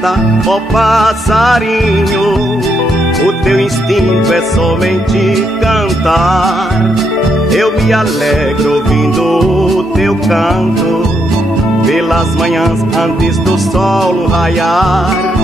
Canta, ó passarinho, o teu instinto é somente cantar. Eu me alegro ouvindo o teu canto, pelas manhãs antes do sol raiar.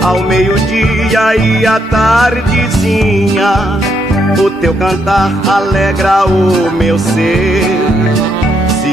Ao meio-dia e à tardezinha, o teu cantar alegra o meu ser.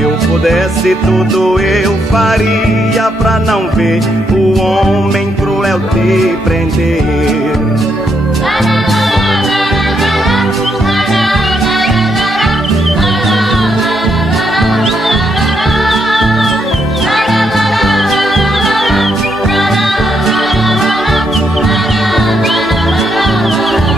Eu pudesse tudo eu faria pra não ver o homem cruel te prender.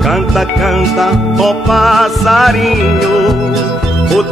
Canta, canta, ó passarinho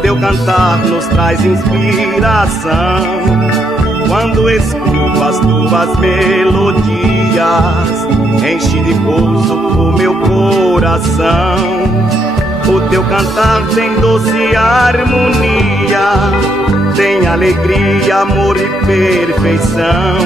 teu cantar nos traz inspiração. Quando escuto as tuas melodias, enche de gozo o meu coração. O teu cantar tem doce harmonia, tem alegria, amor e perfeição.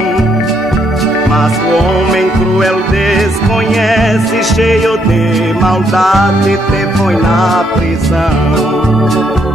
Mas o homem cruel desconhece, cheio de maldade, te põe na prisão.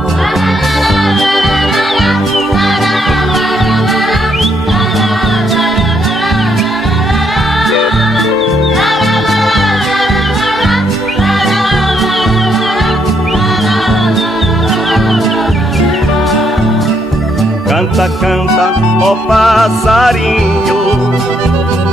Canta, ó passarinho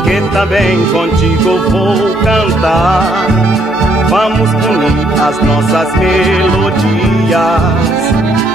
que também contigo vou cantar. Vamos unir as nossas melodias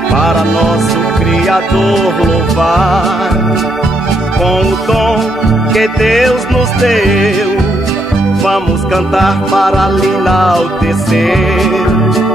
para nosso Criador louvar. Com o dom que Deus nos deu, vamos cantar para lhe enaltecer.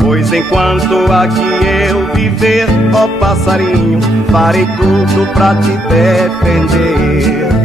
Pois enquanto aqui eu viver, ó passarinho, farei tudo pra te defender.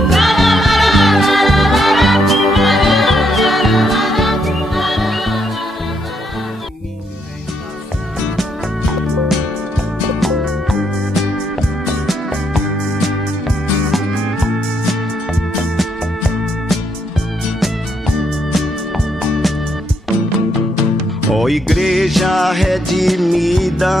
Igreja redimida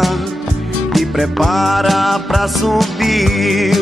e prepara para subir.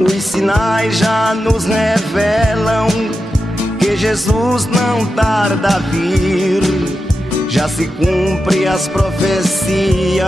Os sinais já nos revelam que Jesus não tarda a vir. Já se cumpre as profecias,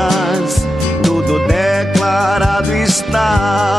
tudo declarado está.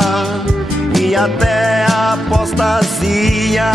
E até a apostasia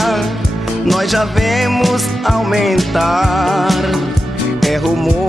nós já vemos aumentar é rumores,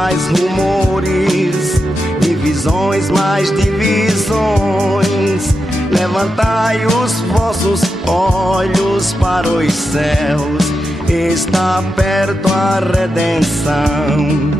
mais rumores, divisões, mais divisões. Levantai os vossos olhos para os céus, está perto a redenção.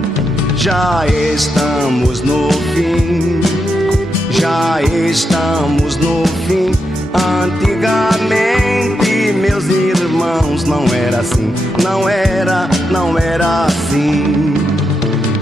Já estamos no fim, já estamos no fim. Antigamente, meus irmãos, não era assim, não era, não era assim.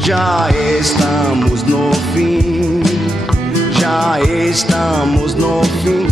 Já estamos no fim, já estamos no fim.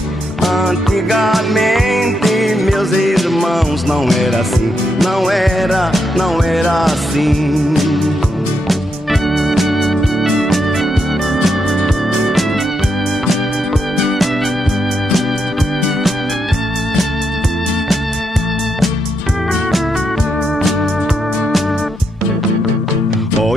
Antigamente, meus irmãos, não era assim, não era, não era assim.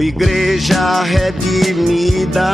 Igreja redimida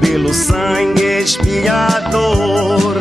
pelo sangue expiador,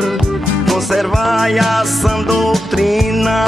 conservai a sã doutrina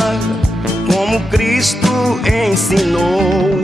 como Cristo ensinou.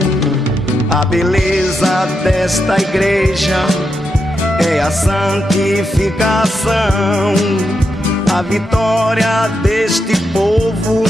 A beleza desta igreja é a santificação, a vitória deste povo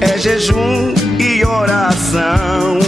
é jejum e oração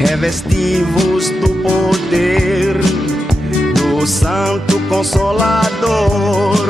revestivos do poder do Santo Consolador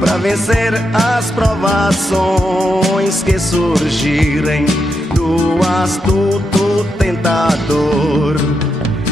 para vencer as provações que surgirem do astuto tentador.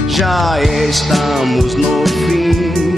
Já estamos no fim,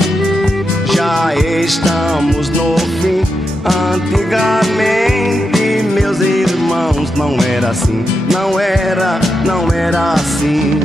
já estamos no fim. Antigamente, meus irmãos, não era assim, não era, não era assim.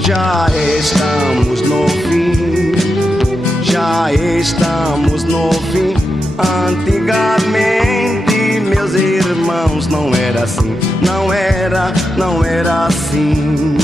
Já estamos no fim, já estamos no fim. Antigamente, meus irmãos, não era assim, não era, não era assim.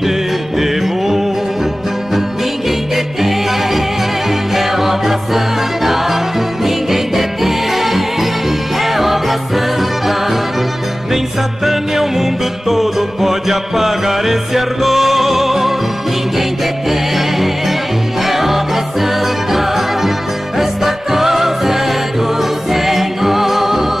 Pode apagar esse ardor. Ninguém detém, é obra santa. Esta causa é do Senhor.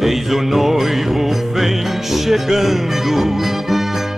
Eis o noivo vem chegando,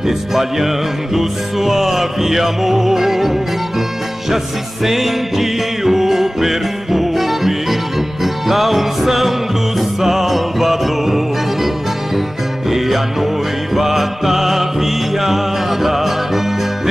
espalhando suave amor. Já se sente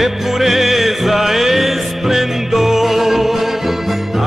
de pureza e esplendor,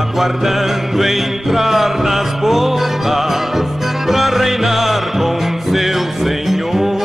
aguardando entrar nas bodas para reinar com seu Senhor.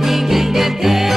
Ninguém detém,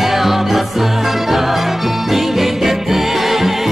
é obra santa. Ninguém detém,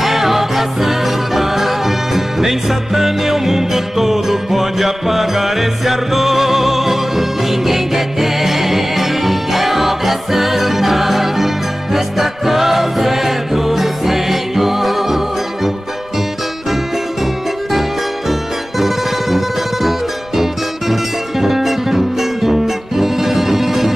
é obra santa. Nem Satã nem o mundo todo pode apagar esse ardor.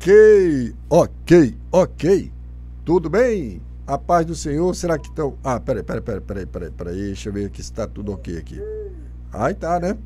Ok, ok, ok. Tudo bem? A paz do Senhor, será que estão. Ah, peraí, peraí, peraí, peraí, peraí, peraí. Deixa eu ver aqui se tá tudo ok aqui. Aí tá, né?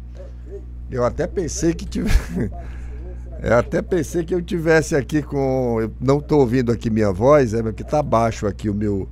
Eu até pensei que tivesse. Eu até pensei que eu tivesse aqui com. Eu não estou ouvindo aqui minha voz, é porque tá baixo aqui o meu,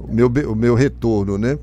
o meu, o meu retorno, né?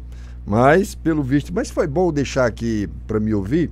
Mas, pelo visto. Mas foi bom deixar aqui para me ouvir,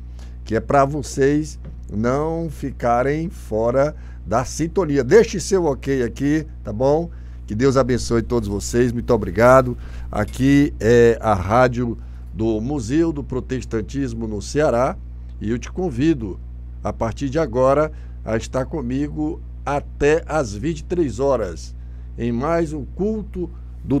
que é para vocês não ficarem fora da sintonia. Deixe seu ok aqui, tá bom? Que Deus abençoe todos vocês. Muito obrigado. Aqui é a rádio do Museu do Protestantismo no Ceará e eu te convido a partir de agora a estar comigo até às 23 horas em mais um culto do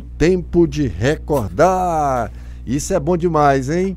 tempo de recordar. Isso é bom demais, hein?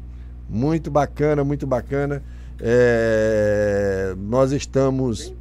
Muito bacana, muito bacana. É, Nós estamos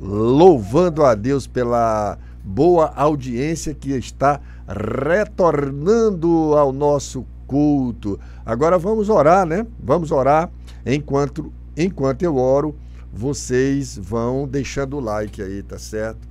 louvando a Deus pela boa audiência que está retornando ao nosso culto. Agora vamos orar, né? Vamos orar enquanto enquanto eu oro, vocês vão deixando o like aí, tá certo?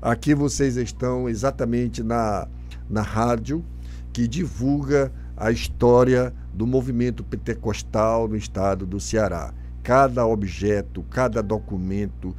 Aqui vocês estão exatamente na na rádio que divulga a história do movimento pentecostal no estado do Ceará. Cada objeto, cada documento,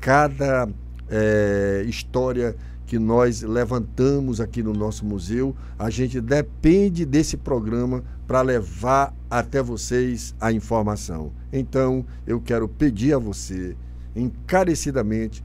cada é, história que nós levantamos aqui no nosso museu, a gente depende desse programa para levar até vocês a informação. Então, eu quero pedir a você, encarecidamente,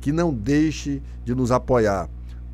que não deixe de nos apoiar,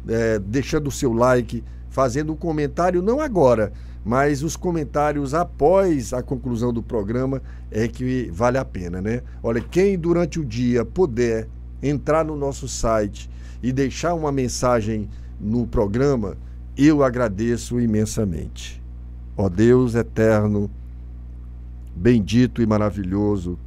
é, deixando o seu like, fazendo um comentário, não agora, mas os comentários após a conclusão do programa é que vale a pena, né? Olha, quem durante o dia puder entrar no nosso site e deixar uma mensagem no programa, eu agradeço imensamente. Ó Deus eterno, bendito e maravilhoso,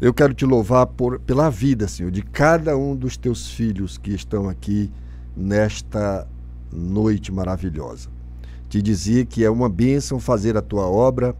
eu quero te louvar por, pela vida, Senhor, de cada um dos teus filhos que estão aqui nesta noite maravilhosa. Te dizer que é uma bênção fazer a tua obra,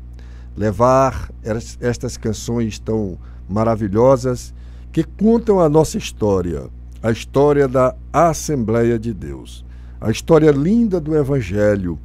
levar estas canções tão maravilhosas que contam a nossa história, a história da Assembleia de Deus, a história linda do Evangelho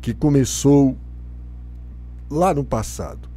que começou lá no passado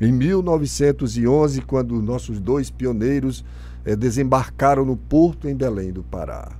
em 1911, quando nossos dois pioneiros eh, desembarcaram no porto em Belém do Pará.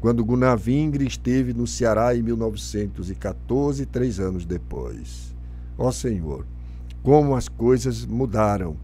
Quando Gunavingre esteve no Ceará em 1914, três anos depois. Ó Senhor, como as coisas mudaram,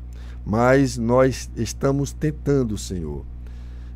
mas nós estamos tentando, Senhor,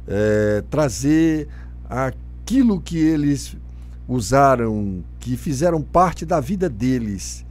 eh, trazer aquilo que eles usaram, que fizeram parte da vida deles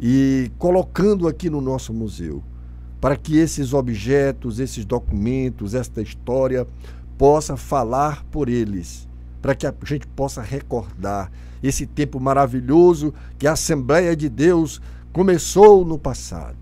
e colocando aqui no nosso museu, para que esses objetos, esses documentos, esta história possa falar por eles, para que a gente possa recordar esse tempo maravilhoso que a Assembleia de Deus começou no passado.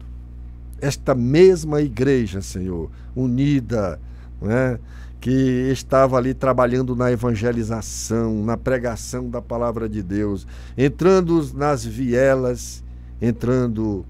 Esta mesma igreja, Senhor, unida, né, que estava ali trabalhando na evangelização, na pregação da palavra de Deus, entrando nas vielas, entrando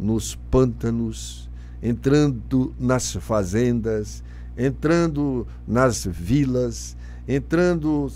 nos pântanos, entrando nas fazendas, entrando nas vilas, entrando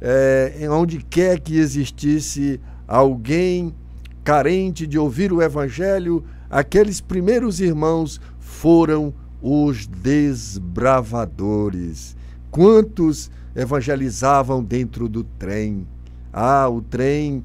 é, onde quer que existisse alguém carente de ouvir o Evangelho, aqueles primeiros irmãos foram os desbravadores. Quantos evangelizavam dentro do trem? Ah, o trem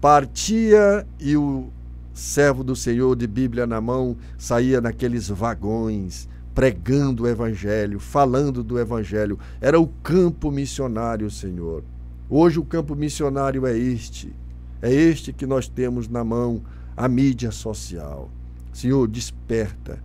partia e o servo do Senhor de Bíblia na mão, saía naqueles vagões, pregando o Evangelho, falando do Evangelho. Era o campo missionário, Senhor. Hoje o campo missionário é este. É este que nós temos na mão, a mídia social. Senhor, desperta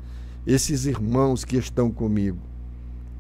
esses irmãos que estão comigo,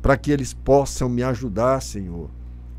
para que eles possam me ajudar, Senhor,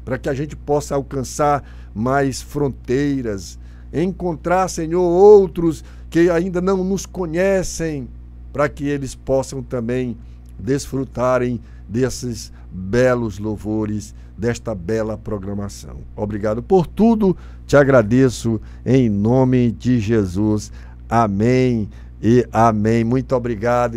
para que a gente possa alcançar mais fronteiras, encontrar, Senhor, outros que ainda não nos conhecem, para que eles possam também desfrutarem desses belos louvores, desta bela programação. Obrigado por tudo, te agradeço em nome de Jesus. Amém e amém. Muito obrigado,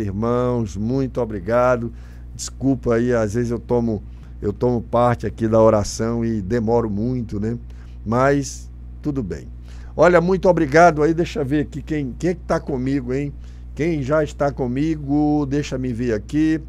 irmãos, muito obrigado. Desculpa aí, às vezes eu tomo eu tomo parte aqui da oração e demoro muito, né? Mas tudo bem. Olha, muito obrigado aí. Deixa eu ver aqui quem, quem é que está comigo, hein? Quem já está comigo, deixa me ver aqui.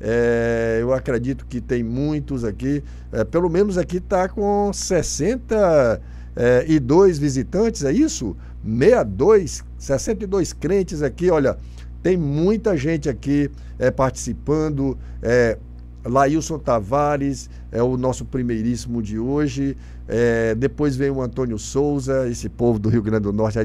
É, eu acredito que tem muitos aqui. É, pelo menos aqui está com 62 é, visitantes, é isso? 62, 62 crentes aqui. Olha, tem muita gente aqui é, participando. É, Laílson Tavares é o nosso primeiríssimo de hoje. É, depois vem o Antônio Souza, esse povo do Rio Grande do Norte é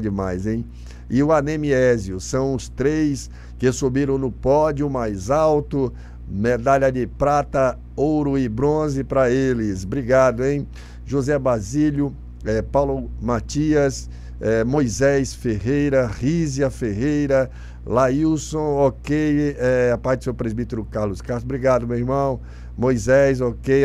demais, hein? E o Anemiésio, são os três que subiram no pódio mais alto, medalha de prata, ouro e bronze para eles. Obrigado, hein? José Basílio, é, Paulo Matias, é, Moisés Ferreira, Rízia Ferreira, Laílson, ok, é, a parte do seu presbítero Carlos Castro, obrigado, meu irmão. Moisés, ok,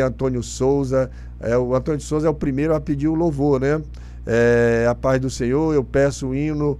Antônio Souza, é, o Antônio Souza é o primeiro a pedir o louvor, né? É, a paz do Senhor, eu peço o hino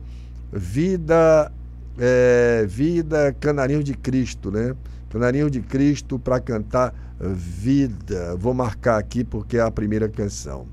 Vida é, Vida Canarinho de Cristo, né? Canarinho de Cristo para cantar Vida. Vou marcar aqui porque é a primeira canção.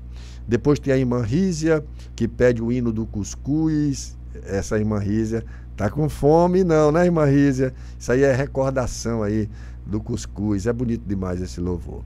Depois tem a irmã Rízia, que pede o hino do cuscuz. Essa irmã Rízia tá com fome, não, né, irmã Rízia? Isso aí é recordação aí do cuscuz. É bonito demais esse louvor.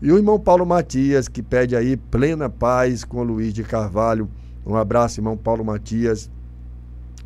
E o irmão Paulo Matias, que pede aí plena paz com o Luiz de Carvalho. Um abraço, irmão Paulo Matias.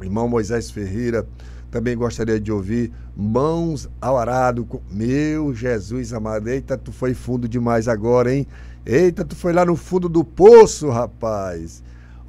Irmão Moisés Ferreira, também gostaria de ouvir Mãos ao Arado. Meu Jesus amado, eita, tu foi fundo demais agora, hein? Eita, tu foi lá no fundo do poço, rapaz.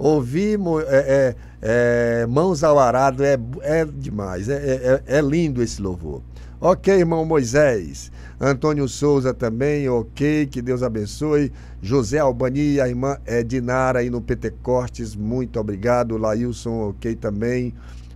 Ouvir é, é, é, Mãos ao Arado é, é demais, é, é, é, é lindo esse louvor. Ok, irmão Moisés. Antônio Souza também, ok, que Deus abençoe. José Albani, a irmã Edinara aí no Pentecostes, muito obrigado. Lailson, ok também.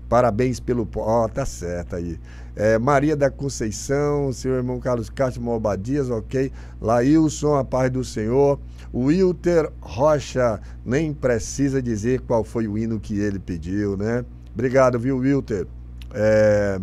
Parabéns pelo. Ó, oh, tá certo aí. É, Maria da Conceição, seu irmão Carlos Castro Malbadias, ok. Lailson, a paz do Senhor. Wilter Rocha, nem precisa dizer qual foi o hino que ele pediu, né? Obrigado, viu, Wilter? É,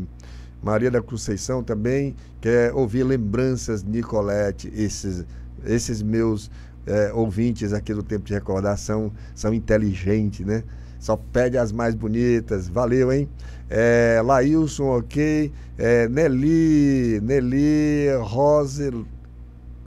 Maria da Conceição também quer ouvir lembranças, Nicolete, esses, esses meus é, ouvintes aqui do Tempo de Recordação são inteligentes, né? Só pede as mais bonitas. Valeu, hein? É, ok. É, Nelly, Nelly Roser,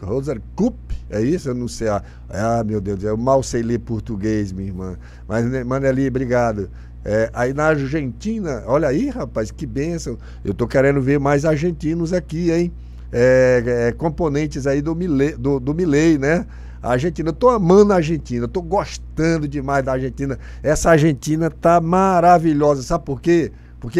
Roser Cup, é isso? Eu não sei. Ah, ah, meu Deus, eu mal sei ler português, minha irmã. Mas, Maneli, obrigado. É, aí na Argentina, olha aí, rapaz, que bênção. Eu tô querendo ver mais argentinos aqui, hein? É, é, componentes aí do Milei, do, do Milei, né? A Argentina, eu tô amando a Argentina, tô gostando demais da Argentina. Essa Argentina tá maravilhosa, sabe por quê? Porque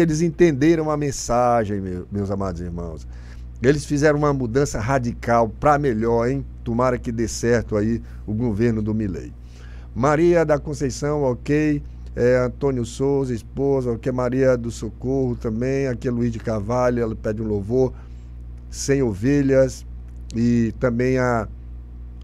eles entenderam a mensagem, meu, meus amados irmãos. Eles fizeram uma mudança radical para melhor, hein? Tomara que dê certo aí o governo do Milei. Maria da Conceição, ok é, Antônio Souza, esposa, é Maria do Socorro também, aqui é Luiz de Carvalho, ela pede um louvor, Sem Ovelhas, e também a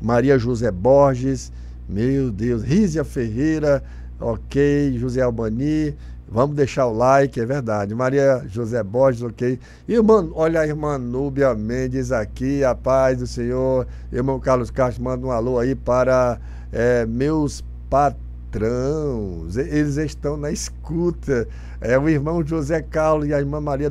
Maria José Borges, meu Deus, Rízia Ferreira, ok, José Albani, vamos deixar o like, é verdade, Maria José Borges, ok, irmã, olha a irmã Núbia Mendes aqui, a paz do Senhor, irmão Carlos Castro, manda um alô aí para é, meus patrões, eles estão na escuta. É o irmão José Carlos e a irmã Maria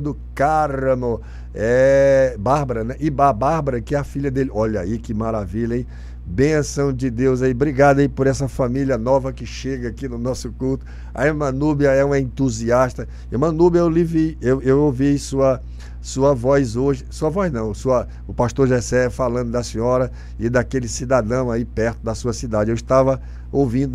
do Carmo, é Bárbara, né? E a Bárbara, que é a filha dele. Olha aí que maravilha, hein? Benção de Deus aí. Obrigado aí por essa família nova que chega aqui no nosso culto. A irmã Núbia é uma entusiasta. Irmã Núbia, eu, vi, eu, eu ouvi sua sua voz hoje, sua voz não, sua, o pastor Jessé falando da senhora e daquele cidadão aí perto da sua cidade. Eu estava ouvindo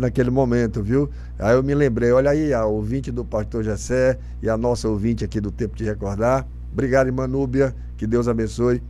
naquele momento, viu? Aí eu me lembrei, olha aí, a ouvinte do pastor Jessé e a nossa ouvinte aqui do Tempo de Recordar. Obrigado, irmã Núbia, que Deus abençoe.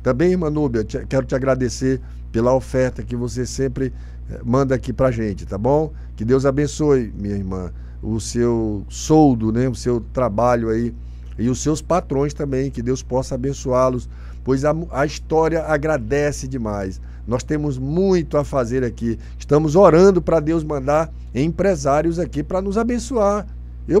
Também, irmã Núbia, te, quero te agradecer pela oferta que você sempre eh, manda aqui pra gente, tá bom? Que Deus abençoe, minha irmã, o seu soldo, né? O seu trabalho aí e os seus patrões também, que Deus possa abençoá-los, pois a, a história agradece demais. Nós temos muito a fazer aqui. Estamos orando para Deus mandar empresários aqui para nos abençoar. Eu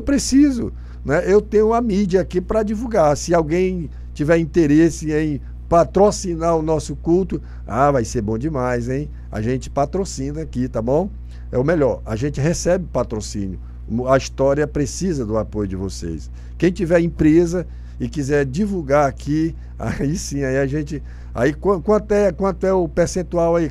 preciso, né? Eu tenho a mídia aqui para divulgar. Se alguém tiver interesse em patrocinar o nosso culto, ah, vai ser bom demais, hein? A gente patrocina aqui, tá bom? É o melhor, a gente recebe patrocínio. A história precisa do apoio de vocês. Quem tiver empresa e quiser divulgar aqui, aí sim, aí a gente. Aí quanto é, quanto é o percentual aí,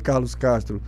Carlos Castro?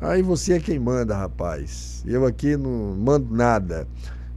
Aí você é quem manda, rapaz. Eu aqui não mando nada.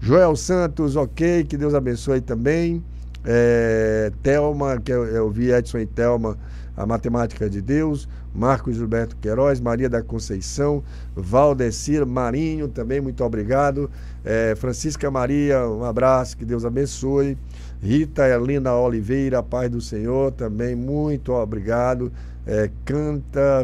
Joel Santos, ok, que Deus abençoe também. É, Telma, que eu, eu vi Edson e Telma, a matemática de Deus. Marcos Gilberto Queiroz, Maria da Conceição, Valdecir Marinho, também muito obrigado. É, Francisca Maria, um abraço, que Deus abençoe. Rita Elina Oliveira, paz do Senhor, também muito obrigado. É, canta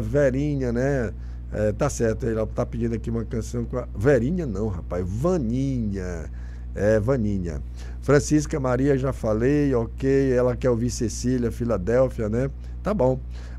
Verinha, né? É, tá certo, ela tá pedindo aqui uma canção com a. Verinha não, rapaz, Vaninha. É, Vaninha. Francisca Maria, já falei, ok. Ela quer ouvir Cecília, Filadélfia, né? Tá bom.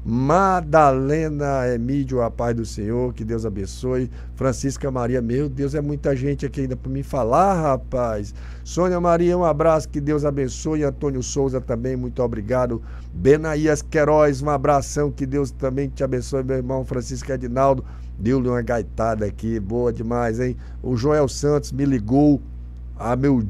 Madalena Emídio, a paz do Senhor, que Deus abençoe. Francisca Maria, meu Deus, é muita gente aqui ainda para me falar, rapaz. Sônia Maria, um abraço, que Deus abençoe. Antônio Souza também, muito obrigado. Benaías Queiroz, um abração, que Deus também te abençoe, meu irmão Francisco Edinaldo. Deu-lhe uma gaitada aqui, boa demais, hein? O Joel Santos me ligou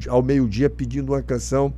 ao meio-dia pedindo uma canção.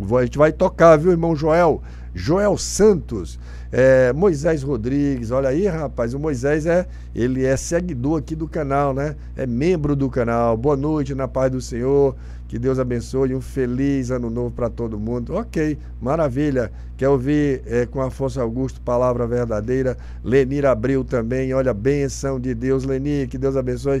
A gente vai tocar, viu, irmão Joel? Joel Santos. É, Moisés Rodrigues, olha aí, rapaz, o Moisés é, ele é seguidor aqui do canal, né? É membro do canal. Boa noite, na paz do Senhor. Que Deus abençoe, um feliz ano novo para todo mundo. Ok, maravilha. Quer ouvir é, com Afonso Augusto, palavra verdadeira. Lenir Abreu também, olha, benção de Deus, Lenir, que Deus abençoe.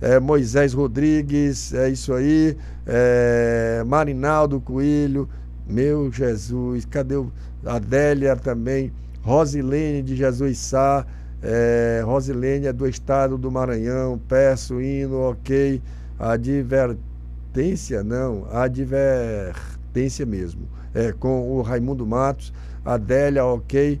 É, Moisés Rodrigues, é isso aí. É, Marinaldo Coelho, meu Jesus, cadê o Adélia também? Rosilene de Jesus Sá, é, Rosilene é do estado do Maranhão, peço hino, ok. Advertência, não, advertência mesmo. É, com o Raimundo Matos, Adélia, ok.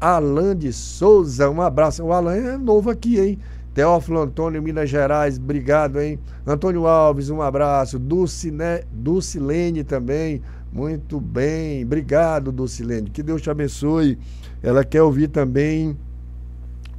Alan de Souza, um abraço. O Alan é novo aqui, hein? Teófilo Antônio, Minas Gerais, obrigado, hein? Antônio Alves, um abraço. Dulcine, Dulcilene também, muito bem. Obrigado, Dulcilene. Que Deus te abençoe. Ela quer ouvir também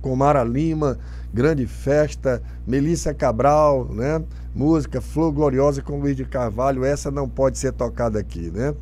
com Mara Lima, Grande Festa, Melissa Cabral, né? Música Flor Gloriosa com Luiz de Carvalho, essa não pode ser tocada aqui, né?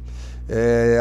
É,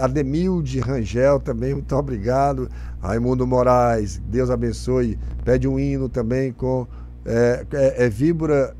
Ademilde Rangel também, muito obrigado. Raimundo Moraes, Deus abençoe. Pede um hino também com é, é, é víbora,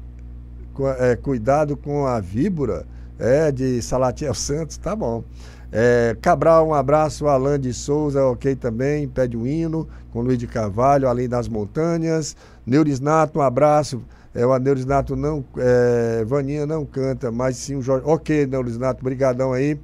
com, é, cuidado com a víbora, é de Salatiel Santos, tá bom. É, Cabral, um abraço. Alain de Souza, ok também. Pede um hino com Luiz de Carvalho, Além das Montanhas. Neurisnato, um abraço. É, o Neurisnato não. É, Vaninha não canta, mas sim o Jorge. Ok, Neurisnato, brigadão aí.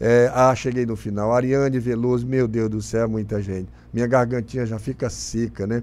É, ah, cheguei no final. Ariane Veloso, meu Deus do céu, muita gente. Minha gargantinha já fica seca, né?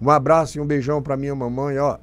Um abraço e um beijão para minha mamãe, ó.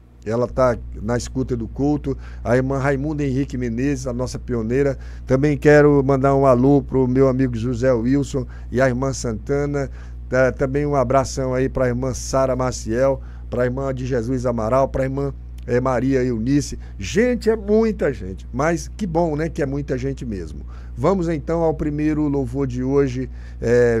Ela está na escuta do culto. A irmã Raimunda Henrique Menezes, a nossa pioneira. Também quero mandar um alô para o meu amigo José Wilson e a irmã Santana. Tá, também um abração aí para a irmã Sara Maciel, para a irmã de Jesus Amaral, para a irmã é, Maria Eunice. Gente, é muita gente. Mas que bom, né? Que é muita gente mesmo. Vamos então ao primeiro louvor de hoje. É,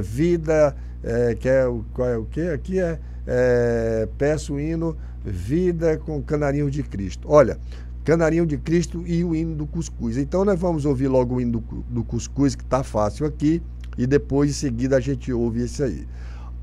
vida, é, que é o, qual é o que? Aqui é, é Peço o hino Vida com Canarinho de Cristo. Olha, Canarinho de Cristo e o hino do cuscuz. Então nós vamos ouvir logo o hino do, do cuscuz, que está fácil aqui, e depois em seguida a gente ouve esse aí.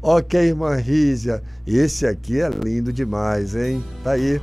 Ok, irmã Rízia, esse aqui é lindo demais, hein? Tá aí.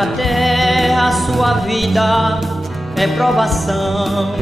Na terra sua vida é provação.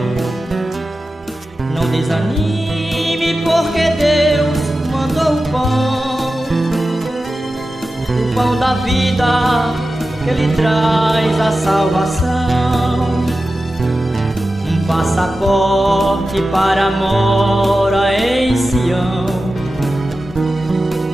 Não desanime, porque Deus mandou o pão, o pão da vida que Ele traz a salvação. Um passaporte para a mora em Sião.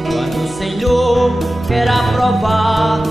Quando o Senhor quer aprovar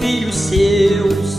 filhos seus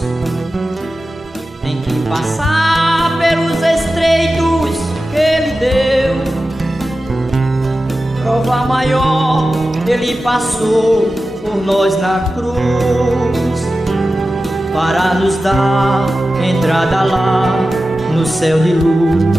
tem que passar pelos estreitos que ele deu. Prova maior, ele passou por nós na cruz para nos dar entrada lá no céu de luz.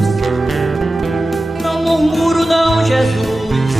Não murmuro não, Jesus.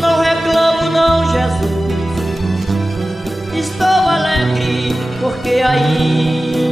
Não reclamo não, Jesus.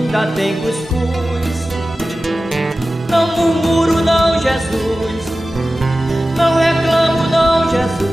Ainda tem cuscuz. Não murmuro não, Jesus. Não reclamo não, Jesus.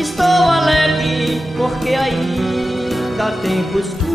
Estou alegre porque ainda tem cuscuz.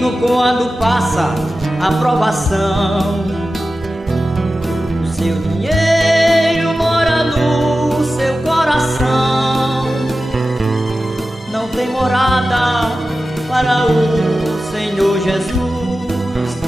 Rico quando passa aprovação. O seu dinheiro mora no seu coração. Não tem morada para o Senhor Jesus,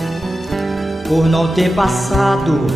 por não ter passado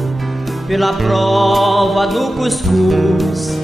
pela prova do cuscuz.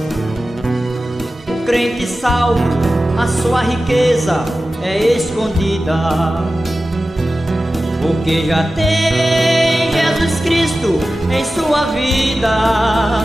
O crente salvo, a sua riqueza é escondida, porque já tem Jesus Cristo em sua vida.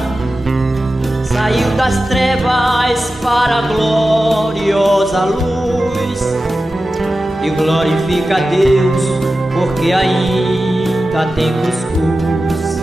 Saiu das trevas para a gloriosa luz e glorifica a Deus, porque ainda tem cuscuz.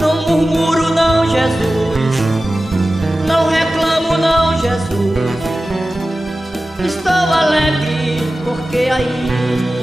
Não murmuro, não, Jesus, não reclamo, não, Jesus. Estou alegre, porque ainda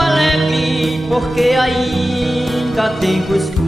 alegre, porque ainda tem cuscuz.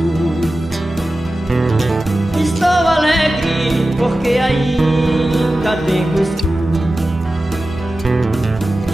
Estou alegre porque ainda tem cuscuz.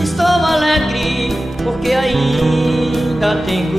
Estou alegre porque ainda tem.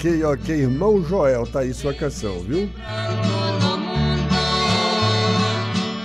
Ok, ok, irmão Joel, tá aí sua canção, viu? No mundo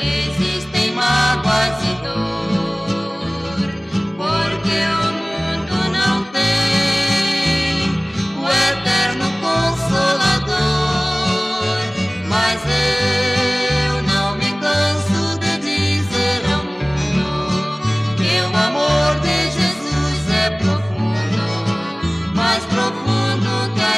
existem mágoas e dor,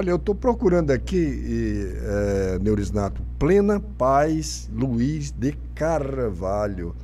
Olha, eu estou procurando aqui, e, é, Neurisnato, Plena Paz Luiz de Carvalho.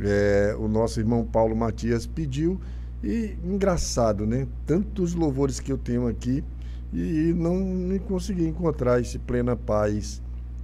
É, o nosso irmão Paulo Matias pediu, e engraçado, né? Tantos louvores que eu tenho aqui e não consegui encontrar esse Plena Paz.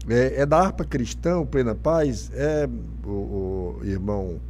É, é da harpa cristã, Plena Paz? É, o, o irmão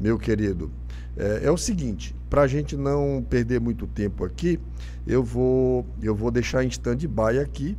meu querido, é, é o seguinte: para a gente não perder muito tempo aqui, eu vou, eu vou deixar em stand-by aqui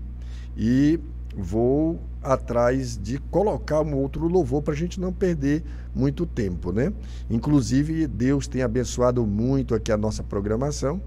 e vou atrás de colocar um outro louvor para a gente não perder muito tempo, né? Inclusive, Deus tem abençoado muito aqui a nossa programação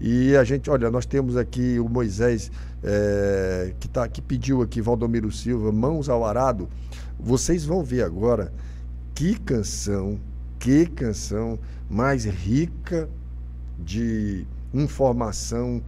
e a gente, olha, nós temos aqui o Moisés é, que, tá, que pediu aqui, Valdomiro Silva, Mãos ao Arado. Vocês vão ver agora que canção, que canção mais rica de informação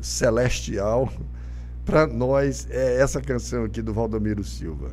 celestial para nós é essa canção aqui do Valdomiro Silva.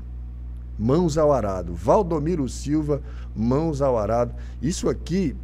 Mãos ao arado. Valdomiro Silva, Mãos ao arado. Isso aqui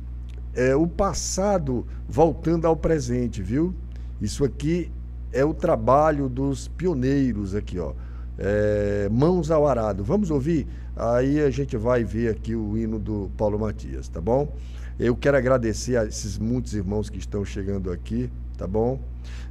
é o passado voltando ao presente, viu? Isso aqui é o trabalho dos pioneiros aqui, ó. É, mãos ao arado. Vamos ouvir? Aí a gente vai ver aqui o hino do Paulo Matias, tá bom? Eu quero agradecer a esses muitos irmãos que estão chegando aqui, tá bom?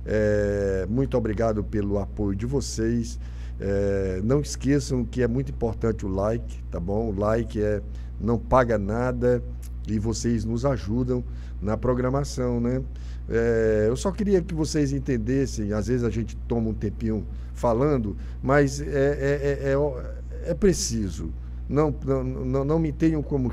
É, muito obrigado pelo apoio de vocês. É, não esqueçam que é muito importante o like, tá bom? O like é não paga nada e vocês nos ajudam na programação, né? É, eu só queria que vocês entendessem, às vezes a gente toma um tempinho falando, mas é, é, é, é, é preciso. Não, não, não me tenham como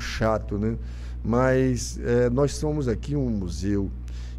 chato, né? Mas é, nós somos aqui um museu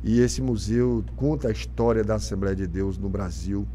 e esse museu conta a história da Assembleia de Deus no Brasil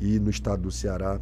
e no estado do Ceará.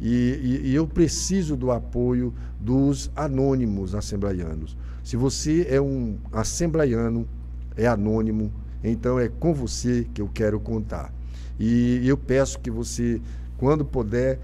E, e, e eu preciso do apoio dos anônimos assembleianos. Se você é um assembleiano, é anônimo, então é com você que eu quero contar. E eu peço que você, quando puder,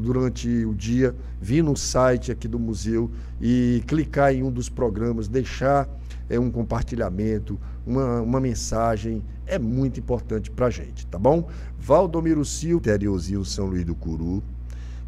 durante o dia, vir no site aqui do museu e clicar em um dos programas, deixar é, um compartilhamento, uma, uma mensagem, é muito importante para a gente, tá bom? Valdomiro Sil, interiorzinho São Luís do Curu,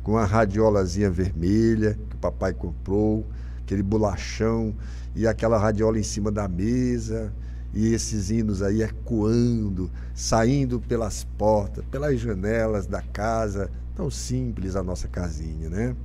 com a radiolazinha vermelha que o papai comprou, aquele bolachão e aquela radiola em cima da mesa, e esses hinos aí ecoando, saindo pelas portas, pelas janelas da casa, tão simples a nossa casinha, né?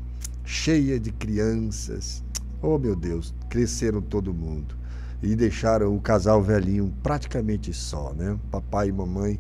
Cheia de crianças. Oh, meu Deus, cresceram todo mundo e deixaram o casal velhinho praticamente só, né? Papai e mamãe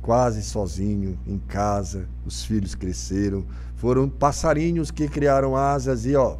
quase sozinho em casa, os filhos cresceram, foram passarinhos que criaram asas e ó,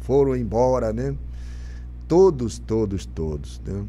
foram embora, né? Todos, todos, todos, né?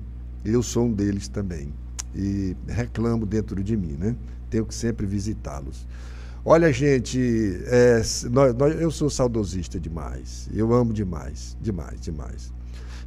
Eu sou um deles também e reclamo dentro de mim, né? Tenho que sempre visitá-los. Olha, gente, é, nós, nós, eu sou saudosista demais. Eu amo demais, demais, demais.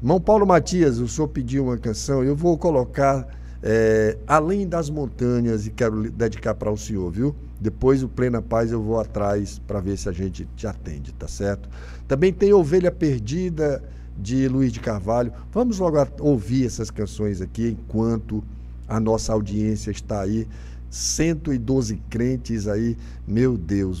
Irmão Paulo Matias, o senhor pediu uma canção, eu vou colocar é, Além das Montanhas e quero dedicar para o senhor, viu? Depois o Plena Paz eu vou atrás para ver se a gente te atende, tá certo? Também tem Ovelha Perdida de Luiz de Carvalho. Vamos logo ouvir essas canções aqui enquanto a nossa audiência está aí 112 crentes aí. Meu Deus,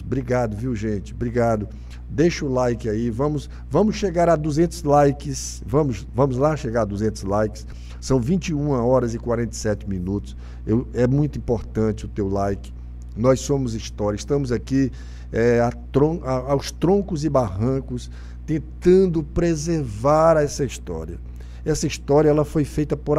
obrigado, viu, gente? Obrigado. Deixa o like aí. Vamos, vamos chegar a 200 likes. Vamos, vamos lá chegar a 200 likes. São 21 horas e 47 minutos. Eu, é muito importante o teu like. Nós somos história. Estamos aqui é, tron, a, aos troncos e barrancos tentando preservar essa história. Essa história ela foi feita por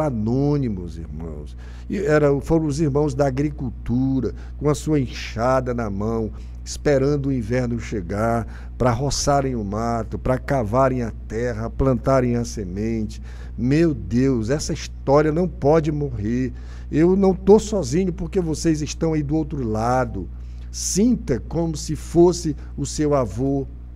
anônimos, irmãos. E era, foram os irmãos da agricultura, com a sua enxada na mão, esperando o inverno chegar, para roçarem o mato, para cavarem a terra, plantarem a semente. Meu Deus, essa história não pode morrer. Eu não estou sozinho porque vocês estão aí do outro lado. Sinta como se fosse o seu avô,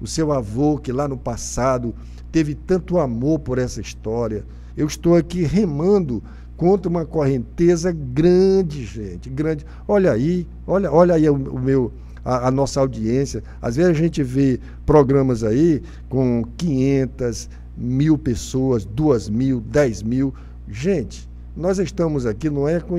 o seu avô que lá no passado teve tanto amor por essa história. Eu estou aqui remando contra uma correnteza grande, gente, grande. Olha aí, olha, olha aí o, meu a, a, nossa audiência. Às vezes a gente vê programas aí com 500, mil pessoas, duas mil, dez mil. Gente, nós estamos aqui não é com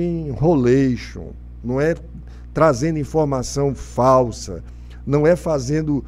enrolation, não é trazendo informação falsa, não é fazendo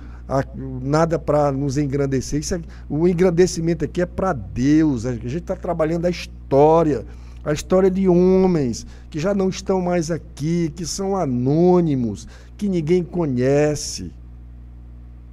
nada para nos engrandecer. Isso é, o engrandecimento aqui é para Deus. A gente está trabalhando a história, a história de homens que já não estão mais aqui, que são anônimos, que ninguém conhece.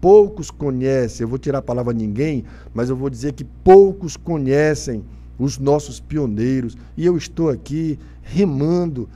poucos conhecem, eu vou tirar a palavra ninguém, mas eu vou dizer que poucos conhecem os nossos pioneiros. E eu estou aqui remando,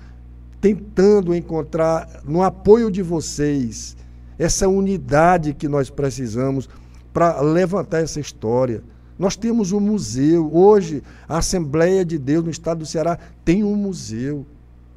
tentando encontrar no apoio de vocês essa unidade que nós precisamos para levantar essa história. Nós temos um museu. Hoje, a Assembleia de Deus no estado do Ceará tem um museu.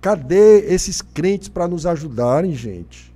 Cadê esses crentes para nos ajudarem, gente?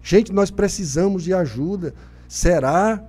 Gente, nós precisamos de ajuda. Será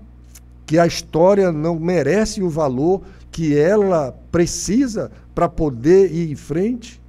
que a história não merece o valor que ela precisa para poder ir em frente?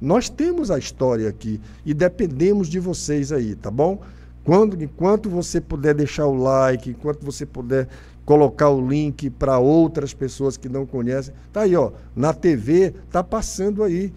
Nós temos a história aqui e dependemos de vocês aí, tá bom? Quando, enquanto você puder deixar o like, enquanto você puder colocar o link para outras pessoas que não conhecem, tá aí, ó, na TV tá passando aí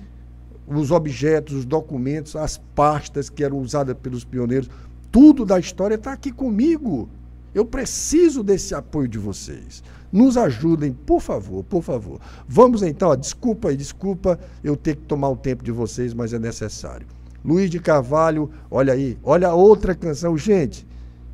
os objetos, os documentos, as pastas que eram usadas pelos pioneiros, tudo da história está aqui comigo. Eu preciso desse apoio de vocês. Nos ajudem, por favor, por favor. Vamos então, ó, desculpa aí, desculpa eu ter que tomar o tempo de vocês, mas é necessário. Luiz de Carvalho, olha aí, olha outra canção, gente.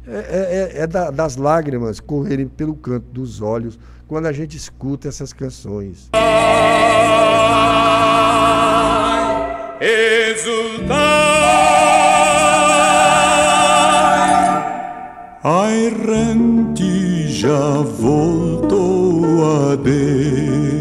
É, é, é, é da, das lágrimas correrem pelo canto dos olhos quando a gente escuta essas canções. Exultai, a errante já voltou a Deus.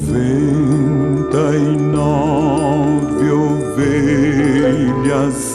Noventa e nove ovelhas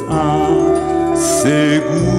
há seguras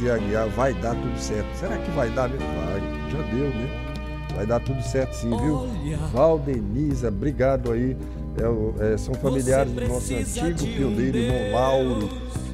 Valdeci Aguiar, vai dar tudo certo. Será que vai dar mesmo? Vai. Já deu, né? Vai dar tudo certo sim, viu? Valdeniza, obrigado aí. É é, são familiares do nosso antigo pioneiro, irmão Lauro,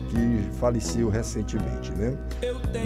que faleceu recentemente, né?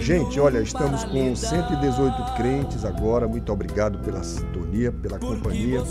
Gente, olha, estamos com 118 crentes agora. Muito obrigado pela sintonia, pela companhia.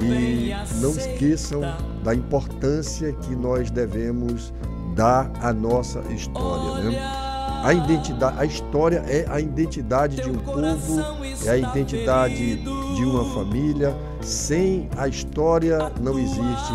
E não esqueçam da importância que nós devemos dar à nossa história, né? A identidade, a história é a identidade de um povo, é a identidade de uma família. Sem a história não existe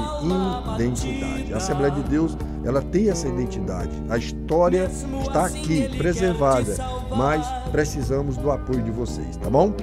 identidade. A Assembleia de Deus, ela tem essa identidade. A história está aqui, preservada, mas precisamos do apoio de vocês, tá bom?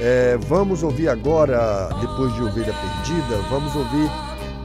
É, vamos ouvir agora, depois de Ovelha Perdida, vamos ouvir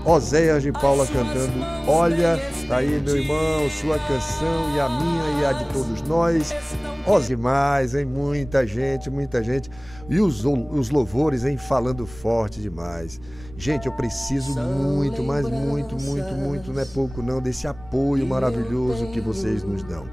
Oséias de Paula cantando Olha, tá aí meu irmão, sua canção e a minha e a de todos nós. Ó demais, hein? Muita gente, muita gente. E os, os louvores, hein? Falando forte demais. Gente, eu preciso muito, mas muito, muito, muito, não é pouco não, desse apoio maravilhoso que vocês nos dão.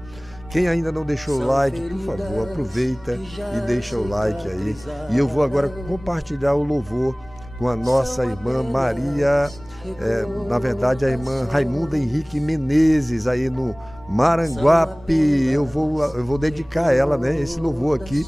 Quem ainda não deixou o like, por favor, aproveita e deixa o like aí. E eu vou agora compartilhar o louvor com a nossa irmã Maria, é, na verdade a irmã Raimunda Henrique Menezes aí no Maranguape. Eu vou, eu vou dedicar a ela, né, esse louvor aqui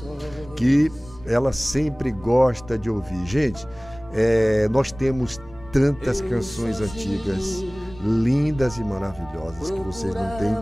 que ela sempre gosta de ouvir. Gente, é, nós temos tantas canções antigas lindas e maravilhosas que vocês não têm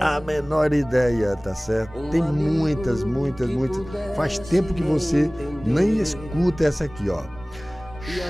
a menor ideia, tá certo? Tem muitas, muitas, muitas. Faz tempo que você nem escuta essa aqui, ó.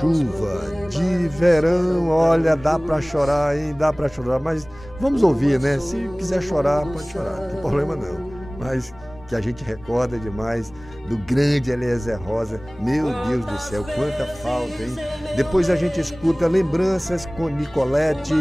Chuva de verão, olha, dá pra chorar, hein? Dá pra chorar, mas vamos ouvir, né? Se quiser chorar, pode chorar, não tem problema não. Mas que a gente recorda demais do grande Eliezer Rosa. Meu Deus do céu, quanta falta, hein? Depois a gente escuta lembranças com Nicolete.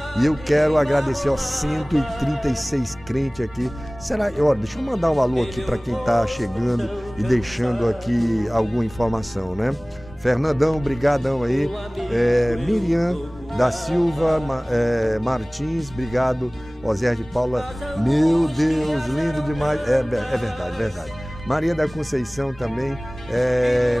E eu quero agradecer aos 136 crentes aqui. Será? Ó, deixa eu mandar um alô aqui para quem está chegando e deixando aqui alguma informação, né? Fernandão, brigadão aí. É, Miriam da Silva é, Martins, obrigado. Osé de Paula, meu Deus, lindo demais. É, é verdade, verdade. Maria da Conceição também, é,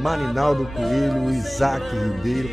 Marinaldo Coelho, Isaac Ribeiro.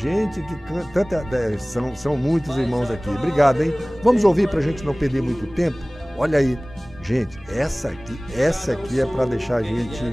Gente que canta, tanta, é, são, são muitos irmãos aqui. Obrigado, hein? Vamos ouvir para a gente não perder muito tempo. Olha aí, gente, essa aqui, essa aqui é para deixar a gente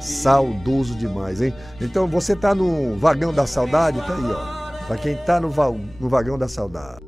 saudoso demais, hein? Então você tá no vagão da saudade, tá aí, ó. Para quem tá no, va- no vagão da saudade.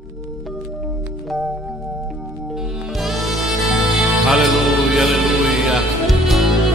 Aleluia, aleluia.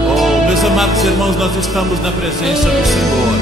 Oh, meus amados irmãos, nós estamos na presença do Senhor.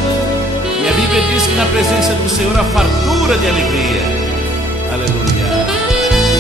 E a Bíblia diz que na presença do Senhor há fartura de alegria. Aleluia.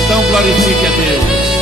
Então glorifique a Deus.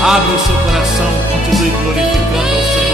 Abra o seu coração, continue glorificando ao Senhor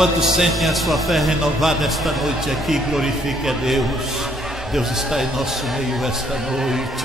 Quantos sentem a sua fé renovada esta noite aqui, glorifique a Deus. Deus está em nosso meio esta noite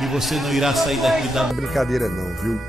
e você não irá sair daqui da brincadeira não, viu?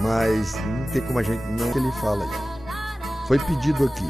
Mas não tem como a gente não que ele fala aí. Foi pedido aqui.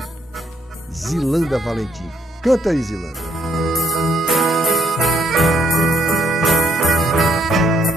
Zilanda Valentim. Canta aí, Zilanda.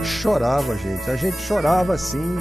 Chorava, gente. A gente chorava assim.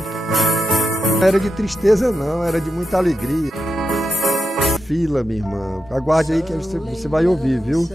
Não era de tristeza, não. Era de muita alegria. Fila, minha irmã. Aguarde aí que você, você vai ouvir, viu?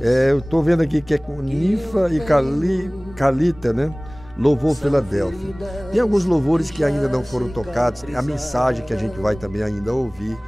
É, eu tô vendo aqui que é com Nifa e Cali, Calita, né? Louvor Filadélfia. Tem alguns louvores que ainda não foram tocados, a mensagem que a gente vai também ainda ouvir,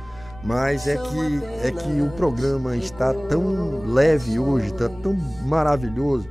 mas é que é que o programa está tão leve hoje, está tão maravilhoso.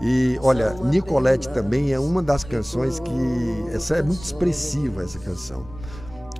E olha, Nicolette também é uma das canções que essa é muito expressiva essa canção.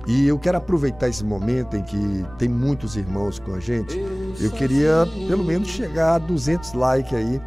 E eu quero aproveitar esse momento em que tem muitos irmãos com a gente. Eu queria pelo menos chegar a 200 likes aí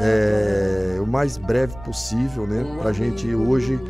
é, o mais breve possível, né? Para a gente hoje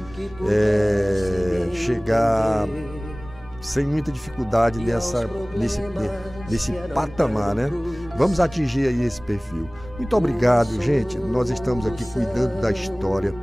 é, chegar sem muita dificuldade nessa, nesse, nesse patamar, né? Vamos atingir aí esse perfil. Muito obrigado, gente. Nós estamos aqui cuidando da história,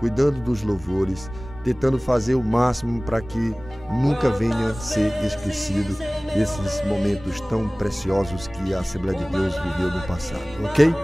cuidando dos louvores, tentando fazer o máximo para que nunca venha ser esquecido esses momentos tão preciosos que a Assembleia de Deus viveu no passado, ok?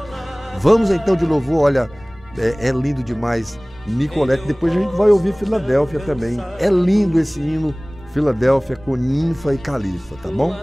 Vamos então de louvor, olha, é, é lindo demais. Nicolete, depois a gente vai ouvir Filadélfia também. É lindo esse hino Filadélfia com ninfa e califa, tá bom?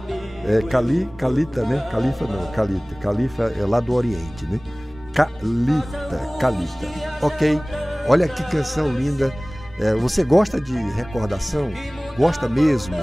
É Cali, Calita, né? Califa não, Calita. Califa é lá do Oriente, né? Calita, Calita. Ok? Olha que canção linda. É, você gosta de recordação? Gosta mesmo?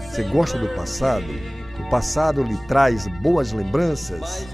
Você gosta do passado? O passado lhe traz boas lembranças?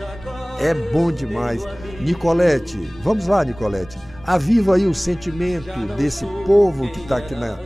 É bom demais. Nicolete, vamos lá, Nicolete. Aviva aí o sentimento desse povo que está aqui na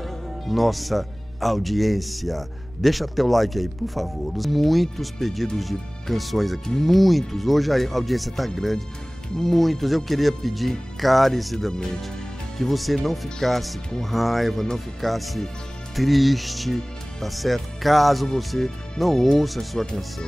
nossa audiência. Deixa teu like aí, por favor. Muitos pedidos de canções aqui, muitos. Hoje a audiência está grande, muitos. Eu queria pedir encarecidamente que você não ficasse com raiva, não ficasse triste, tá certo? Caso você não ouça a sua canção.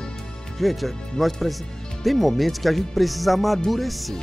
Gente, nós precisamos. Tem momentos que a gente precisa amadurecer.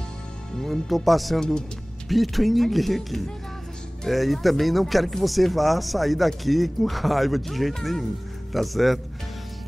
Eu não estou passando pito em ninguém aqui. É, e também não quero que você vá sair daqui com raiva de jeito nenhum, tá certo?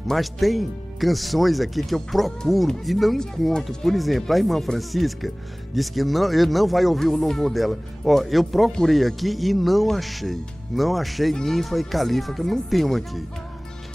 Mas tem canções aqui que eu procuro e não encontro. Por exemplo, a irmã Francisca disse que não, ele não vai ouvir o louvor dela. Ó, eu procurei aqui e não achei. Não achei ninfa e califa, que eu não tenho aqui.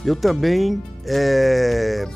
Eu também é,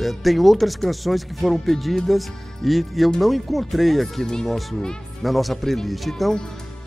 é, tenho outras canções que foram pedidas e, e eu não encontrei aqui no nosso, na nossa playlist. Então,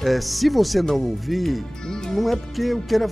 é, se você não ouvir, não é porque eu queira,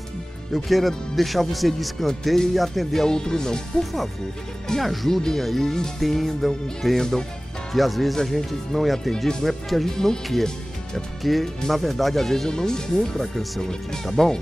eu queira deixar você de escanteio e atender a outro, não. Por favor, me ajudem aí, entendam, entendam que às vezes a gente não é atendido, não é porque a gente não quer, é porque, na verdade, às vezes eu não encontro a canção aqui, tá bom?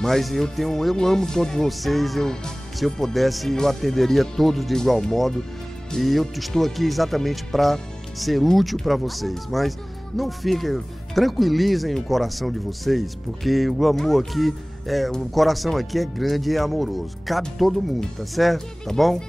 Mas eu tenho, eu amo todos vocês, eu, se eu pudesse, eu atenderia todos de igual modo. E eu estou aqui exatamente para ser útil para vocês. Mas não fiquem tranquilizem o coração de vocês, porque o amor aqui, é, o coração aqui é grande e amoroso. Cabe todo mundo, tá certo? Tá bom?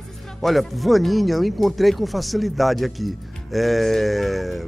Olha, Vaninha eu encontrei com facilidade aqui. É...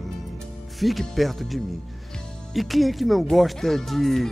Fique perto de mim. E quem é que não gosta de,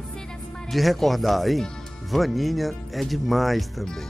de recordar, hein? Vaninha é demais também.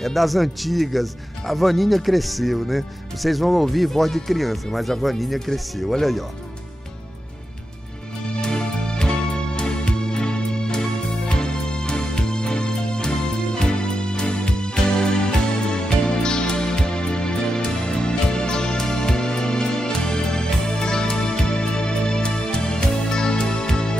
É das antigas. A Vaninha cresceu, né? Vocês vão ouvir voz de criança, mas a Vaninha cresceu. Olha aí, ó.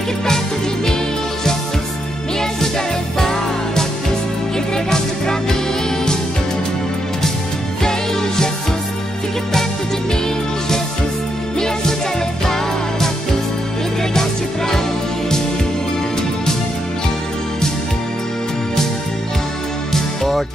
Fique perto de mim.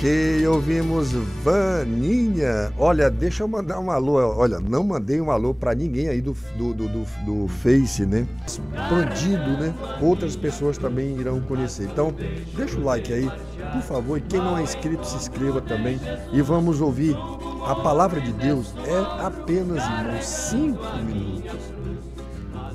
Ok, ouvimos Vaninha. Olha, deixa eu mandar um alô. Olha, não mandei um alô pra ninguém aí do, do, do, do, Face, né? Expandido, né? Outras pessoas também irão conhecer. Então, deixa o like aí, por favor. E quem não é inscrito, se inscreva também. E vamos ouvir. A palavra de Deus é apenas, irmãos, cinco minutos.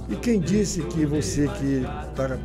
E quem disse que você que está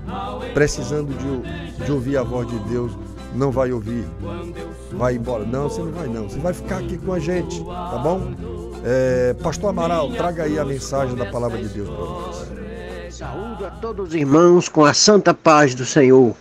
precisando de, de ouvir a voz de Deus não vai ouvir? Vai embora? Não, você não vai não. Você vai ficar aqui com a gente, tá bom? É, Pastor Amaral, traga aí a mensagem da palavra de Deus para nós. Saúdo a todos os irmãos com a santa paz do Senhor.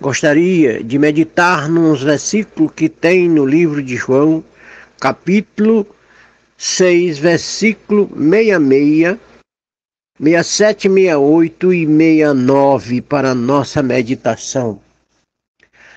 Gostaria de meditar nos versículos que tem no livro de João, capítulo 6, versículo 66, 67, 68 e 69 para nossa meditação.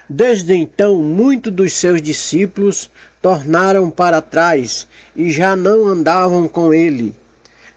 Desde então, muitos dos seus discípulos tornaram para trás e já não andavam com ele.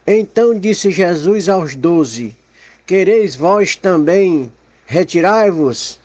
Então disse Jesus aos doze: Quereis vós também retirai-vos?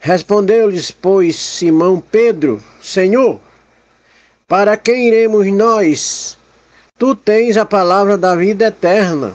Respondeu-lhes, pois, Simão Pedro: Senhor, para quem iremos nós? Tu tens a palavra da vida eterna.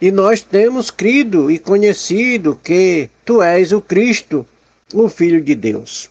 E nós temos crido e conhecido que tu és o Cristo, o Filho de Deus.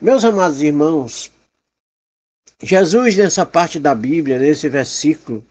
Meus amados irmãos, Jesus, nessa parte da Bíblia, nesse versículo,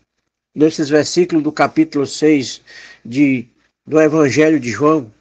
nesses versículos do capítulo 6 de, do Evangelho de João,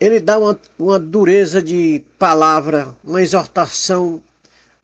ele dá uma, uma dureza de palavra, uma exortação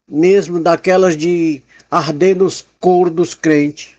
mesmo daquelas de arder nos coros dos crentes.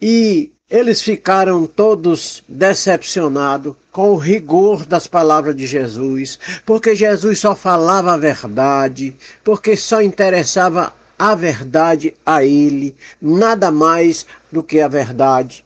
E eles ficaram todos decepcionados com o rigor das palavras de Jesus, porque Jesus só falava a verdade, porque só interessava a verdade a ele, nada mais do que a verdade.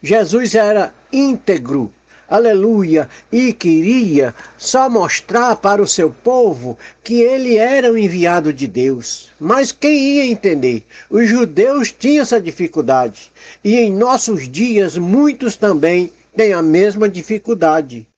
Jesus era íntegro, aleluia, e queria só mostrar para o seu povo que ele era o enviado de Deus. Mas quem ia entender? Os judeus tinham essa dificuldade. E em nossos dias, muitos também têm a mesma dificuldade.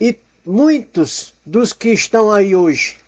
E muitos dos que estão aí hoje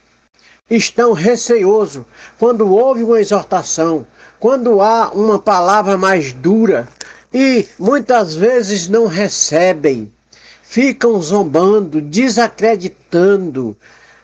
estão receosos quando houve uma exortação, quando há uma palavra mais dura, e muitas vezes não recebem ficam zombando, desacreditando.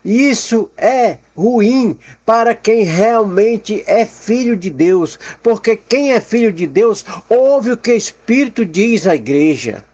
Isso é ruim para quem realmente é filho de Deus, porque quem é filho de Deus ouve o que o Espírito diz à igreja.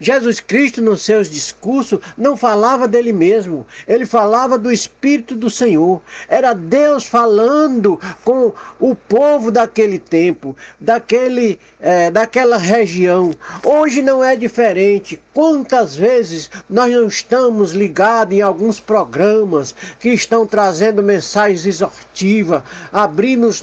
Jesus Cristo, nos seus discursos, não falava dele mesmo, ele falava do Espírito do Senhor. Era Deus falando com o povo daquele tempo, daquele, é, daquela região. Hoje não é diferente. Quantas vezes nós não estamos ligados em alguns programas que estão trazendo mensagens exortivas, abrindo os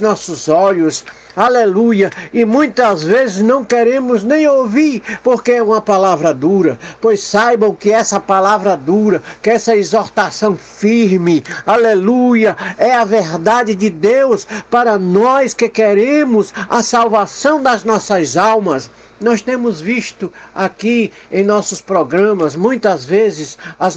nossos olhos aleluia, e muitas vezes não queremos nem ouvir, porque é uma palavra dura, pois saibam que essa palavra dura, que essa exortação firme, aleluia, é a verdade de Deus para nós que queremos a salvação das nossas almas. Nós temos visto aqui em nossos programas, muitas vezes, as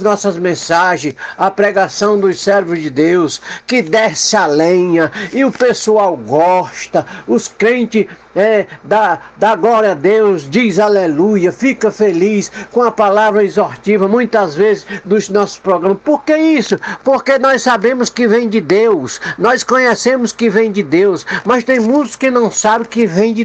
nossas mensagens, a pregação dos servos de Deus, que desce a lenha e o pessoal gosta, os crentes é, dá glória a Deus, diz aleluia, fica feliz com a palavra exortiva, muitas vezes dos nossos programas. Por que isso? Porque nós sabemos que vem de Deus, nós conhecemos que vem de Deus, mas tem muitos que não sabem que vem de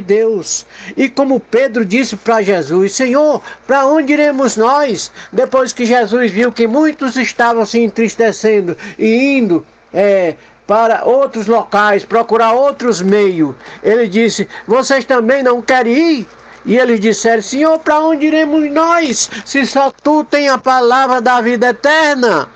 Deus. E como Pedro disse para Jesus: Senhor, para onde iremos nós? Depois que Jesus viu que muitos estavam se entristecendo e indo. É, para outros locais, procurar outros meios. Ele disse: Vocês também não querem ir? E eles disseram: Senhor, para onde iremos nós, se só tu tem a palavra da vida eterna?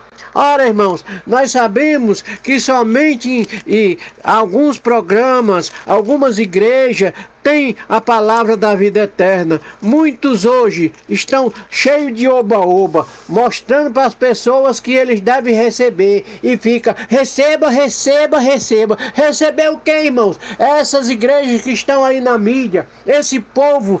Ora, irmãos, nós sabemos que somente em, em alguns programas, algumas igrejas tem a palavra da vida eterna. Muitos hoje estão cheios de oba-oba, mostrando para as pessoas que eles devem receber e fica receba, receba, receba. Receber o que, irmãos? Essas igrejas que estão aí na mídia, esse povo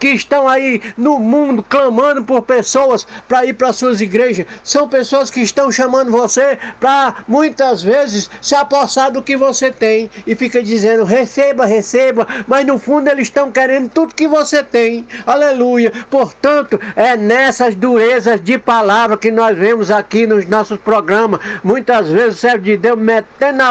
que estão aí no mundo clamando por pessoas para ir para suas igrejas, são pessoas que estão chamando você para muitas vezes se apossar do que você tem e fica dizendo receba, receba, mas no fundo eles estão querendo tudo que você tem. Aleluia. Portanto, é nessas durezas de palavra que nós vemos aqui nos nossos programas. Muitas vezes o servo de Deus metendo a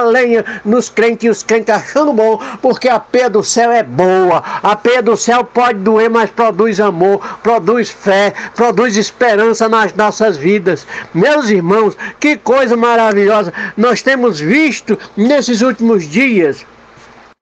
lenha nos crentes e os crentes achando bom, porque a pé do céu é boa. A pé do céu pode doer, mas produz amor, produz fé, produz esperança nas nossas vidas. Meus irmãos, que coisa maravilhosa nós temos visto nesses últimos dias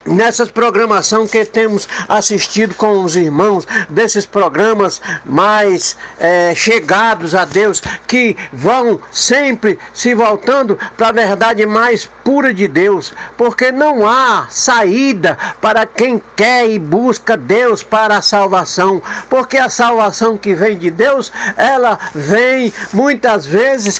nessas programação que temos assistido com os irmãos desses programas mais é, chegados a Deus que vão sempre se voltando para a verdade mais pura de Deus porque não há saída para quem quer e busca Deus para a salvação porque a salvação que vem de Deus ela vem muitas vezes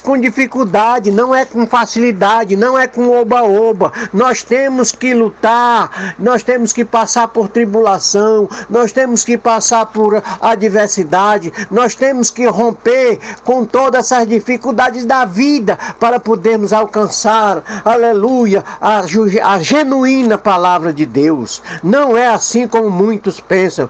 com dificuldade não é com facilidade não é com oba-oba. Nós temos que lutar nós temos que passar por tribulação, nós temos que passar por adversidade, nós temos que romper com todas essas dificuldades da vida para podermos alcançar, aleluia, a, a genuína palavra de Deus. Não é assim como muitos pensam.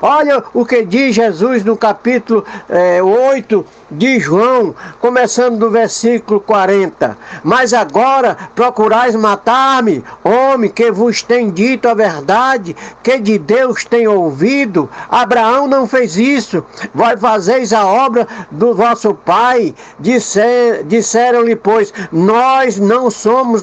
Olha o que diz Jesus no capítulo é, 8 de João, começando do versículo 40. Mas agora procurais matar-me, homem que vos tem dito a verdade, que de Deus tem ouvido. Abraão não fez isso. Vós fazeis a obra do vosso pai. Disser, Disseram-lhe, pois, nós não somos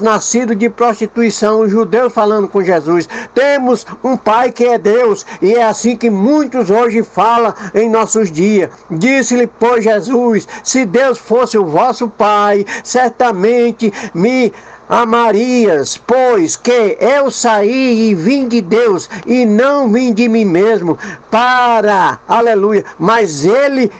nascidos de prostituição. Os judeus falando com Jesus. Temos um pai que é Deus. E é assim que muitos hoje falam em nossos dias. Disse-lhe, pois, Jesus, se Deus fosse o vosso pai, certamente me amarias, pois que eu saí e vim de Deus e não vim de mim mesmo para, aleluia, mas ele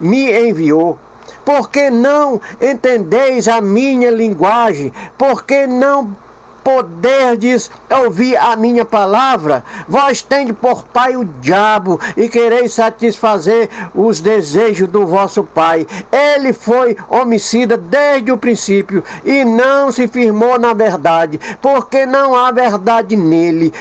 me enviou. Porque não entendeis a minha linguagem? Porque não poderdes ouvir a minha palavra, vós tendes por pai o diabo e quereis satisfazer os desejos do vosso pai. Ele foi homicida desde o princípio e não se firmou na verdade, porque não há verdade nele.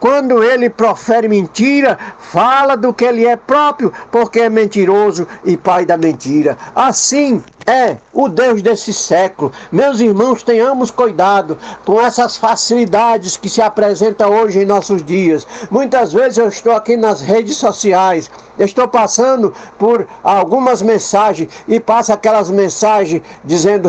Quando ele profere mentira, fala do que ele é próprio, porque é mentiroso e pai da mentira. Assim, é o Deus desse século. Meus irmãos, tenhamos cuidado com essas facilidades que se apresentam hoje em nossos dias. Muitas vezes eu estou aqui nas redes sociais, estou passando por algumas mensagens e passa aquelas mensagens dizendo: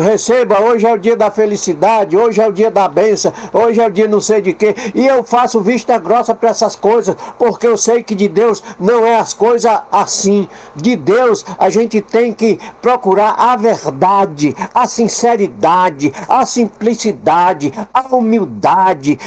receba, hoje é o dia da felicidade, hoje é o dia da benção, hoje é o dia não sei de quê. E eu faço vista grossa para essas coisas, porque eu sei que de Deus não é as coisas assim. De Deus a gente tem que procurar a verdade, a sinceridade, a simplicidade, a humildade.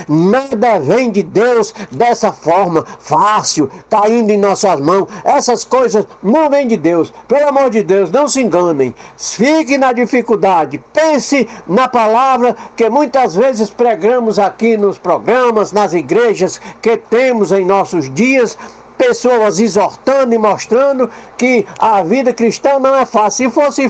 Nada vem de Deus dessa forma fácil, caindo em nossas mãos. Essas coisas não vêm de Deus. Pelo amor de Deus, não se enganem. Fique na dificuldade. Pense na palavra que muitas vezes pregamos aqui nos programas, nas igrejas que temos em nossos dias pessoas exortando e mostrando que a vida cristã não é fácil. Se fosse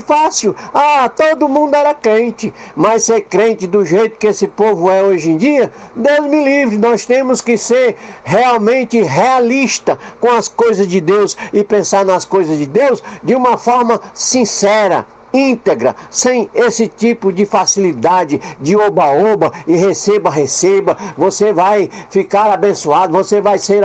fácil, ah, todo mundo era crente. Mas ser crente do jeito que esse povo é hoje em dia, Deus me livre. Nós temos que ser realmente realista com as coisas de Deus e pensar nas coisas de Deus de uma forma sincera íntegra, sem esse tipo de facilidade de oba-oba e receba, receba, você vai ficar abençoado, você vai ser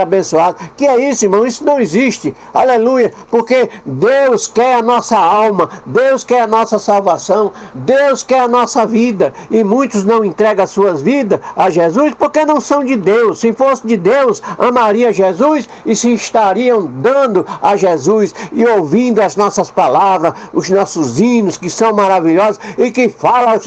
abençoado. Que é isso, irmão? Isso não existe. Aleluia. Porque Deus quer a nossa alma, Deus quer a nossa salvação, Deus quer a nossa vida. E muitos não entregam as suas vidas a Jesus porque não são de Deus. Se fosse de Deus, amaria Jesus e se estariam dando a Jesus e ouvindo as nossas palavras, os nossos hinos hinos que são maravilhosos e que falam aos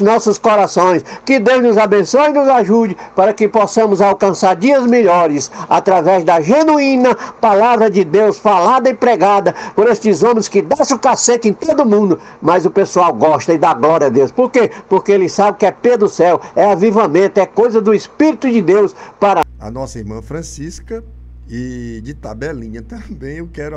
nossos corações. Que Deus nos abençoe e nos ajude para que possamos alcançar dias melhores através da genuína palavra de Deus falada e pregada por estes homens que descem o cacete em todo mundo, mas o pessoal gosta e dá glória a Deus. Por quê? Porque ele sabe que é pé do céu, é avivamento, é coisa do Espírito de Deus para a nossa irmã Francisca e de tabelinha também eu quero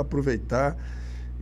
aproveitar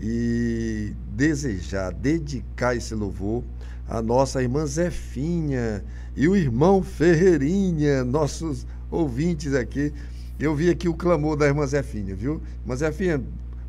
e desejar, dedicar esse louvor à nossa irmã Zefinha e o irmão Ferreirinha, nossos ouvintes aqui. Eu vi aqui o clamor da irmã Zefinha, viu? Irmã Zefinha,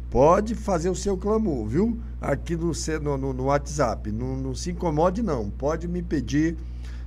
pode fazer o seu clamor, viu? Aqui no, no, no WhatsApp. Não, não se incomode, não. Pode me pedir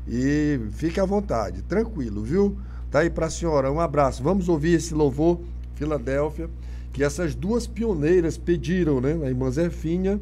e fique à vontade, tranquilo, viu? Tá aí para a senhora. Um abraço. Vamos ouvir esse louvor, Filadélfia que essas duas pioneiras pediram, né? A irmã Zefinha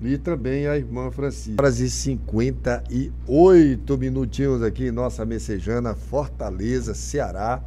e também a irmã Francisca. Horas e 58 minutinhos aqui, nossa messejana, Fortaleza, Ceará.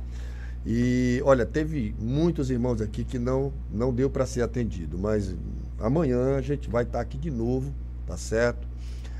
E olha, teve muitos irmãos aqui que não, não deu para ser atendido, mas amanhã a gente vai estar tá aqui de novo, tá certo?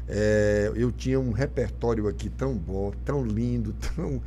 É, eu tinha um repertório aqui tão bom, tão lindo, tão,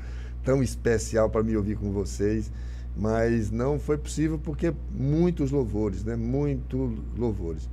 tão especial para me ouvir com vocês mas não foi possível porque muitos louvores, né? Muitos louvores.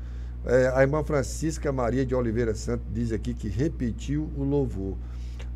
É, a irmã Francisca Maria de Oliveira Santos diz aqui que repetiu o louvor.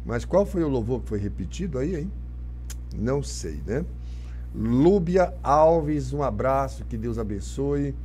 Mas qual foi o louvor que foi repetido aí, hein? Não sei, né? Lúbia Alves, um abraço, que Deus abençoe.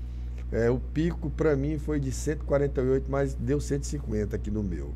É, o pico para mim foi de 148, mas deu 150 aqui no meu.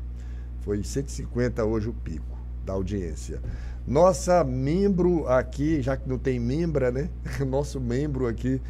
Foi 150 hoje o pico da audiência. Nossa membro aqui, já que não tem membra, né? Nosso membro aqui,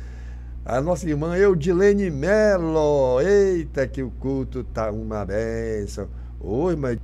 a nossa irmã Eudilene Melo. Eita, que o culto tá uma benção. Oi, mas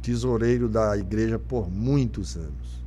tesoureiro da igreja por muitos anos.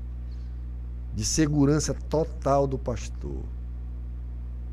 De segurança total do pastor.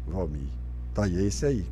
Valmir. Tá aí, é esse aí.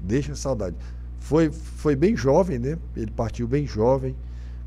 Deixa saudade. Foi, foi bem jovem, né? Ele partiu bem jovem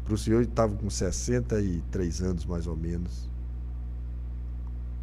para o senhor estava com 63 anos mais ou menos.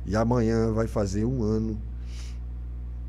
E amanhã vai fazer um ano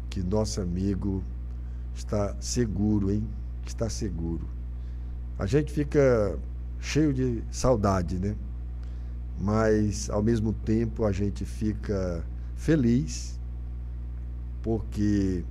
que nosso amigo está seguro, hein? Está seguro. A gente fica cheio de saudade, né? Mas ao mesmo tempo a gente fica feliz porque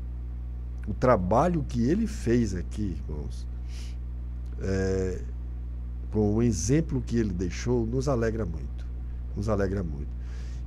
o trabalho que ele fez aqui, irmãos, é, com o exemplo que ele deixou, nos alegra muito. Nos alegra muito.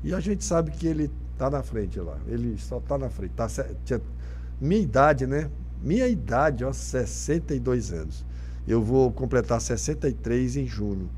E a gente sabe que ele está na frente lá. Ele só está na frente. Tá, tinha, minha idade, né? Minha idade, ó, 62 anos. Eu vou completar 63 em junho.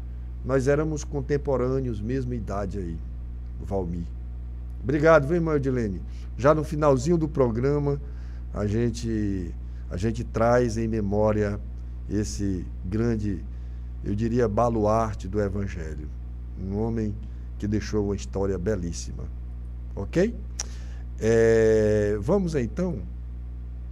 Nós éramos contemporâneos, mesma idade aí, Valmir. Obrigado, viu, irmã Edilene? Já no finalzinho do programa, a gente, a gente traz em memória esse grande eu diria, baluarte do Evangelho. Um homem que deixou uma história belíssima. Ok? É, vamos então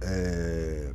é,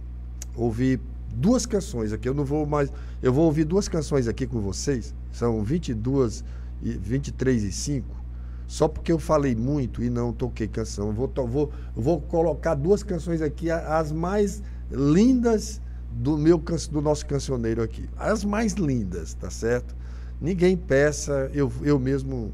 ouvir duas canções aqui. Eu não vou mais. Eu vou ouvir duas canções aqui com vocês. São 22 e 23 e 5. Só porque eu falei muito e não toquei canção. Eu vou, vou, vou colocar duas canções aqui, as mais lindas do meu do nosso cancioneiro aqui. As mais lindas, tá certo? Ninguém peça, eu, eu mesmo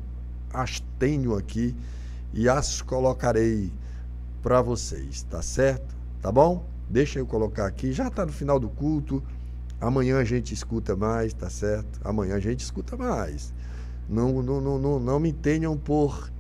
as tenho aqui e as colocarei para vocês, tá certo? Tá bom? Deixa eu colocar aqui, já está no final do culto. Amanhã a gente escuta mais, tá certo? Amanhã a gente escuta mais. Não, não, não, não, não me tenham por.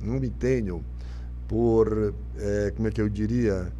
Não me tenham por. É, como é que eu diria?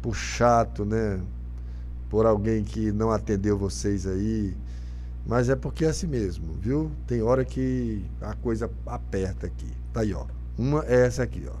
Por chato, né? Por alguém que não atendeu vocês aí. Mas é porque é assim mesmo, viu? Tem hora que a coisa aperta aqui. Tá aí, ó. Uma é essa aqui, ó.